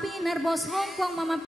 Pinar Bos Hongkong Mama